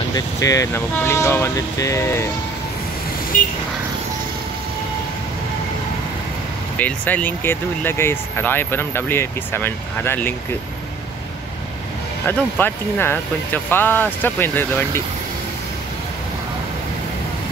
வந்துச்சு. நம்ம புள்ளிங்கோ வந்துச்சு. பெல்சா லிங்க் எதுவும் இல்லை கைஸ் ராயபுரம் டபிள்யூஐபி செவன் அதான் லிங்க்கு அதுவும் பார்த்தீங்கன்னா கொஞ்சம் ஃபாஸ்ட்டாக போயிருந்தது வண்டி.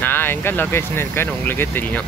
நான் எங்கே லொக்கேஷன் இருக்கேன்னு உங்களுக்கே தெரியும்.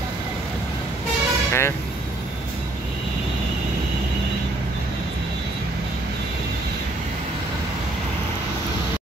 ஆ?